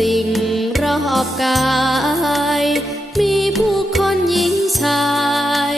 สิ่งรอบกาย มีผู้คนหญิงชาย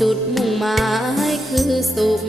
จุดมุ่งหมายคือสุข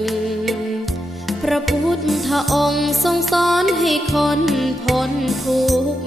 พระพุทธองค์ทรงสอนให้คนพ้นทุกข์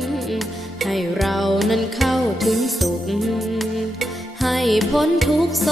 ให้เรานั้นเข้าถึงสุข ให้พ้นทุกโศ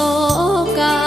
กา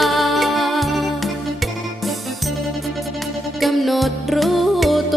กำหนดรู้ตัว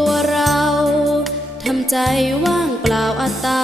ใจว่างเปล่าอัตตา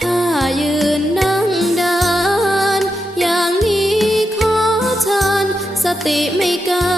ถ้ายืนนั่งเดิน อย่างนี้ขอเชิญสติไม่เกิ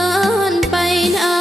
นไปนา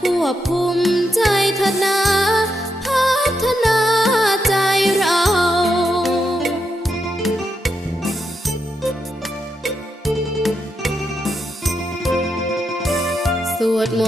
ควบคุมใจทนา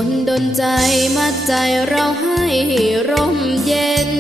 นดนใจมัดใจเราให้ร่มเย็น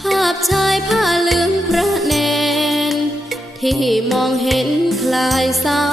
ภาพชายผ้าเหลืองพระเนน ที่มองเห็นคลายเศร้า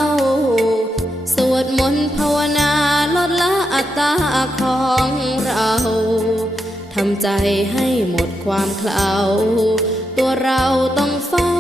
สวดมนต์ภาวนาลดละอัตตาของเราทำใจให้หมดความเคลาตัวเราต้องเฝ้า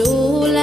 ดูแล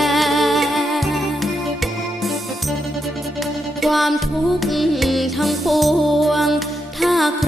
ความทุกข์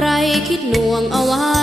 รคิดหน่วงเอาไว้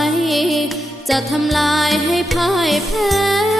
จะทำลายให้พ่ายแพ้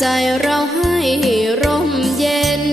ใจเราให้ร่มเย็น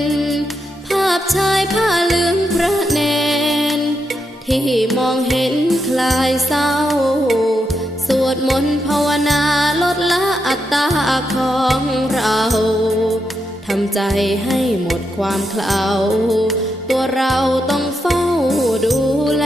ภาพชายผ้าเหลืองพระเนน ที่มองเห็นคลายเศร้า สวดมนต์ภาวนาลดละอัตตาของเราทำใจให้หมดความเคลาตัวเราต้องเฝ้าดูแล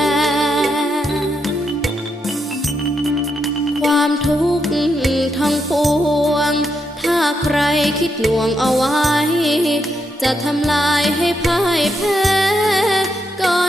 ความทุกข์ทั้งปวง ถ้าใครคิดหน่วงเอาไว้ จะทำลายให้พ่ายแพ้ก่อนนอน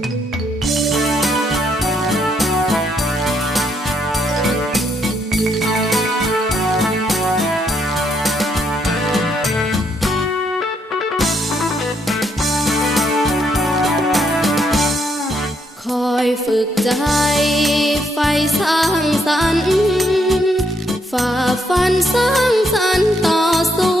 สร้างสรรค์ต่อสู้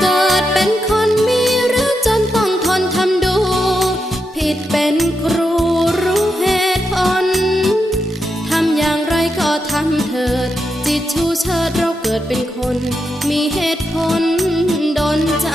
เกิดเป็นคนมีหรือจนต้องทนทำดู ผิดเป็นครูรู้เหตุผลทำอย่างไรก็ทำเถิด จิตชูเชิดเราเกิดเป็นคน มีเหตุผลดนใจ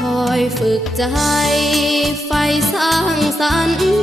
คอยฝึกใจไฟสร้างสรรค์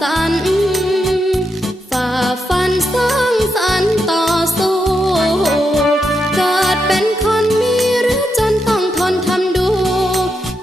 สรรฝ่าฟันสร้างสรรต่อสู้เกิดเป็นคนมีหรือจนต้องทนทำดู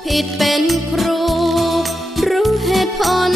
ผิดเป็นครู รู้เหตุผล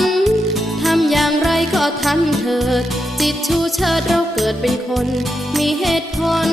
ทำอย่างไรก็ทำเถิด จิตชูเชิดเราเกิดเป็นคน มีเหตุผล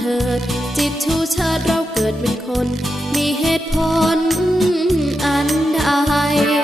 เถิด จิตชูชาติเราเกิดเป็นคน มีเหตุผลอันใด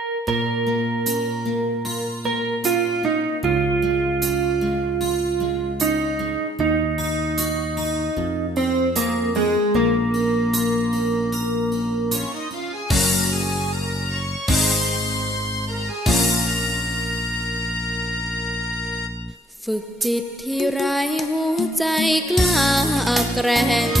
grand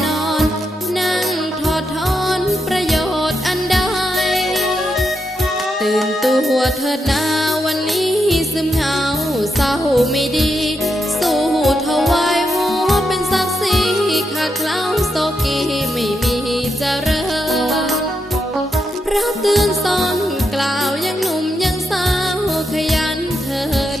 อนกล่าวยังหนุ่มยังสาวขยันเทิน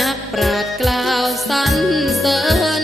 นักปราดกล่าวสันเสริญ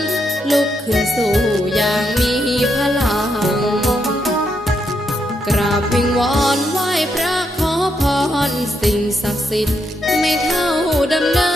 ลุกขึ้นสู่อย่างมีพลัง กราบวิงวอนไหว้พระขอพรสิ่งศักดิ์สิทธิ์ไม่เท่าดำเนิ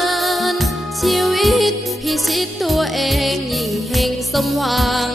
น ชีวิตพิชิตตัวเองยิ่งเฮงสมหวัง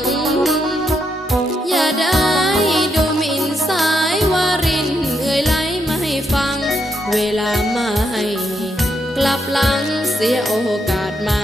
สียโอกาสมา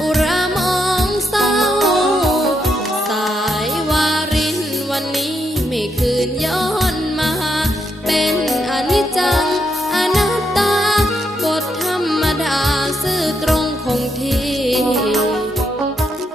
อุรามองเศร้า สายวารินวันนี้ไม่คืนย้อนมา เป็นอนิจจังอนัตตากฎธรรมดาซื่อตรงคงที่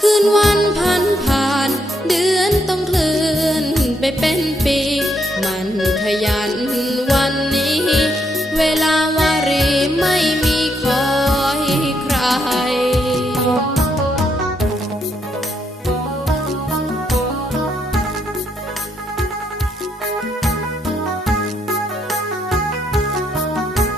คืนวันผ่านผ่าน เดือนต้องเคลื่อนไปเป็น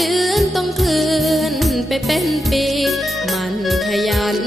เดือนต้องคืนไปเป็นปี มันขยัน